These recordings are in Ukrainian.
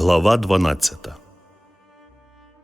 Глава 12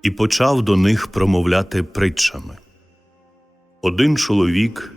І почав до них промовляти притчами. Один чоловік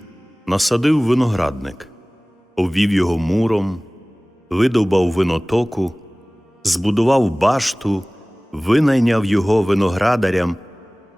насадив виноградник, обвів його муром, видовбав винотоку, збудував башту, винайняв його виноградарям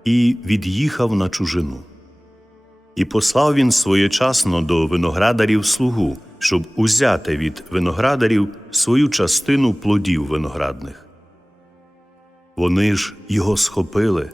і від'їхав на чужину. І послав він своєчасно до виноградарів слугу, щоб узяти від виноградарів свою частину плодів виноградних. Вони ж його схопили,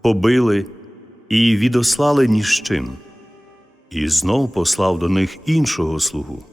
побили і відослали ні з чим, і знов послав до них іншого слугу.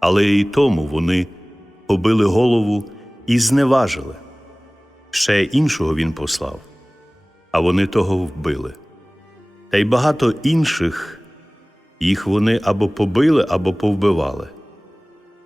Але й тому вони побили голову і зневажили. Ще іншого він послав, а вони того вбили. Та й багато інших їх вони або побили, або повбивали.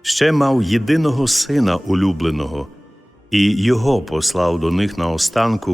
Ще мав єдиного сина улюбленого, і його послав до них на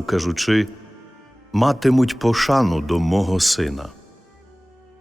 кажучи матимуть пошану до мого сина.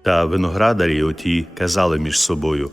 Та виноградарі оті казали між собою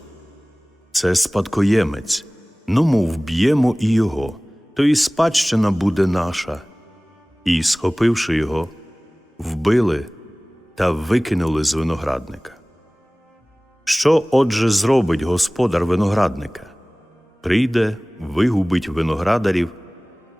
це спадкоємець, мов вб'ємо і його, то і спадщина буде наша. І, схопивши його, вбили та викинули з виноградника. Що отже зробить господар виноградника? Прийде, вигубить виноградарів,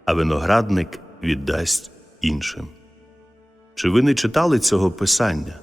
а виноградник віддасть іншим. Чи ви не читали цього писання?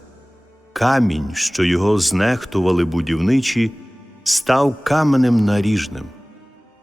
Камінь, що його знехтували будівничі, став каменем наріжним.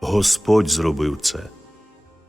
Господь зробив це,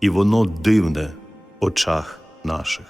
і воно дивне в очах наших.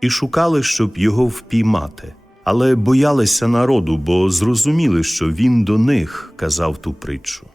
І шукали, щоб його впіймати, але боялися народу, бо зрозуміли, що він до них казав ту притчу.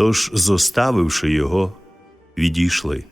Тож, зоставивши його, відійшли.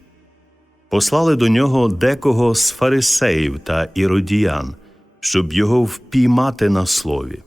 Послали до нього декого з фарисеїв та іродіян, щоб його впіймати на слові.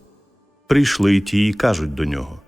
Прийшли ті й кажуть до нього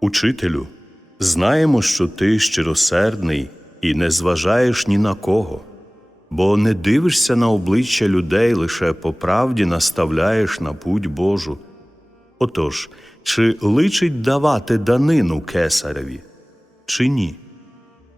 Учителю, знаємо, що ти щиросердний і не зважаєш ні на кого, бо не дивишся на обличчя людей, лише по правді наставляєш на путь Божу. Отож, чи личить давати данину кесареві, чи ні?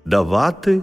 Давати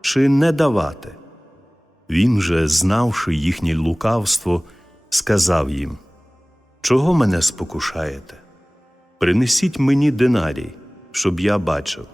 чи не давати? Він же, знавши їхнє лукавство, сказав їм Чого мене спокушаєте? Принесіть мені динарій, щоб я бачив.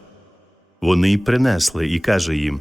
Вони й принесли і каже їм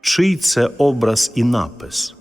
Чий це образ і напис?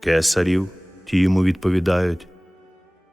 Кесарів, ті йому відповідають.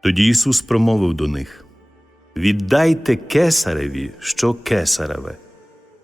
Тоді Ісус промовив до них Віддайте кесареві, що кесареве,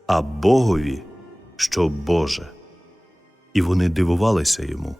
а Богові, що Боже. І вони дивувалися йому.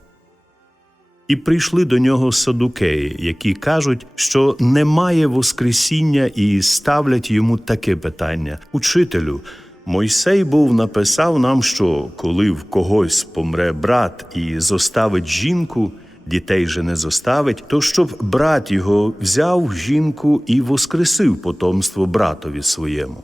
І прийшли до нього садукеї, які кажуть, що немає Воскресіння, і ставлять йому таке питання Учителю, Мойсей був написав нам, що коли в когось помре брат і зоставить жінку, дітей же не зоставить, то щоб брат його взяв жінку і воскресив потомство братові своєму.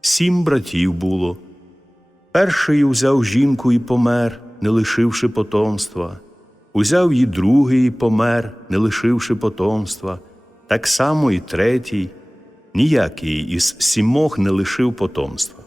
Сім братів було. Перший узяв жінку і помер, не лишивши потомства, узяв її другий і помер, не лишивши потомства, так само і третій, ніякий із сімох не лишив потомства.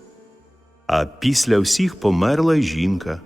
А після всіх померла жінка.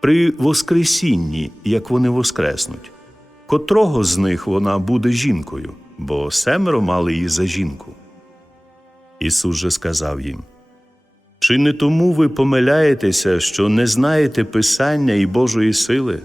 При Воскресінні, як вони воскреснуть, котрого з них вона буде жінкою, бо семеро мали її за жінку. Ісус же сказав їм Чи не тому ви помиляєтеся, що не знаєте Писання і Божої сили?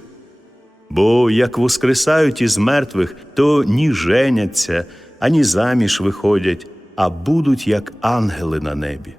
Бо як воскресають із мертвих, то ні женяться, ані заміж виходять, а будуть як ангели на небі.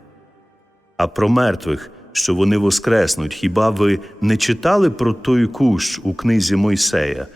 А про мертвих, що вони воскреснуть, хіба ви не читали про той кущ у книзі Мойсея,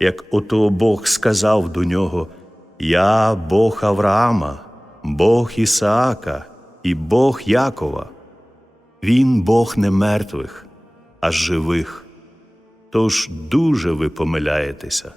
як ото Бог сказав до нього Я Бог Авраама, Бог Ісаака і Бог Якова. Він Бог не мертвих, а живих. Тож дуже ви помиляєтеся.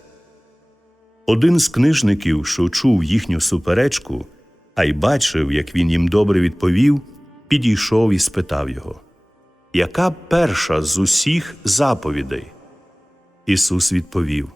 Один з книжників, що чув їхню суперечку, а й бачив, як він їм добре відповів, підійшов і спитав його Яка перша з усіх заповідей? Ісус відповів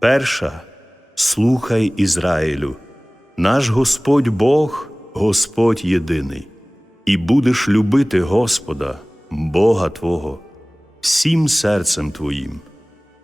Перша, слухай Ізраїлю, наш Господь Бог, Господь єдиний. і будеш любити Господа, Бога Твого, всім серцем Твоїм,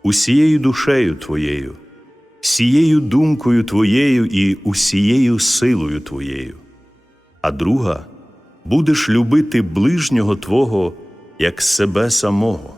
усією душею Твоєю, всією думкою Твоєю і усією силою Твоєю. А друга будеш любити ближнього Твого як себе самого.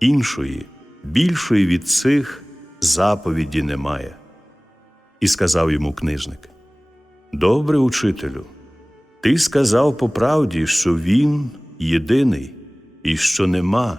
Іншої, більшої від цих заповіді немає. І сказав йому книжник: Добре, учителю, ти сказав по правді, що він єдиний, і що нема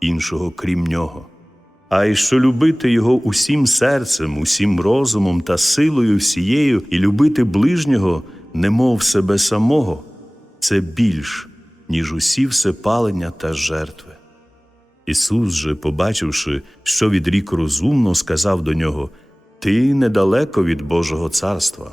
іншого крім нього, а й що любити його усім серцем, усім розумом та силою всією, і любити ближнього, немов себе самого, це більш, ніж усі всепалення та жертви. Ісус же, побачивши, що відрік розумно, сказав до нього: Ти недалеко від Божого царства.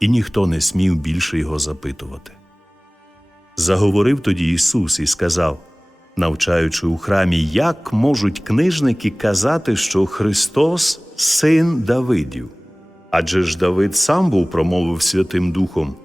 І ніхто не смів більше його запитувати. Заговорив тоді Ісус і сказав, навчаючи у храмі, як можуть книжники казати, що Христос син Давидів. Адже ж Давид сам був промовив Святим Духом: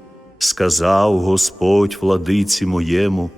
Сказав Господь владиці моєму,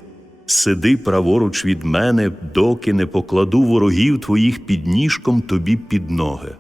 сиди праворуч від мене, доки не покладу ворогів твоїх під ніжком тобі під ноги.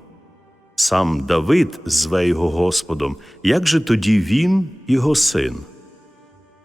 Сам Давид зве його Господом, як же тоді він, його син?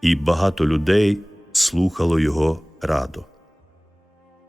І багато людей слухало його радо.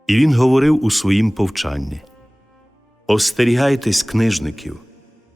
І він говорив у своїм повчанні: Остерігайтесь книжників,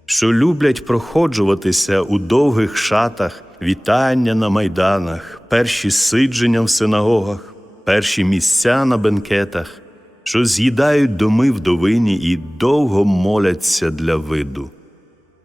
що люблять проходжуватися у довгих шатах, вітання на майданах, перші сидження в синагогах, перші місця на бенкетах, що з'їдають доми вдовині і довго моляться для виду.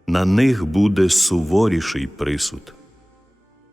На них буде суворіший присуд.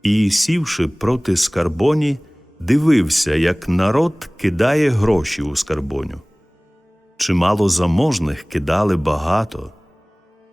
І, сівши проти скарбоні, дивився, як народ кидає гроші у скарбоню. Чимало заможних кидали багато.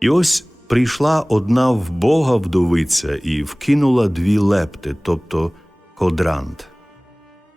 І ось прийшла одна в Бога вдовиця і вкинула дві лепти, тобто кодрант.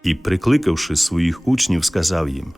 І, прикликавши своїх учнів, сказав їм: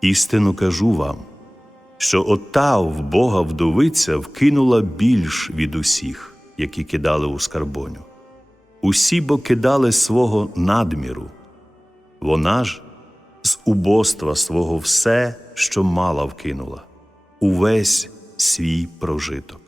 Істину кажу вам, що ота в Бога вдовиця вкинула більш від усіх, які кидали у скарбоню. Усі бо кидали свого надміру, вона ж з убоства свого все, що мала вкинула, увесь свій прожиток.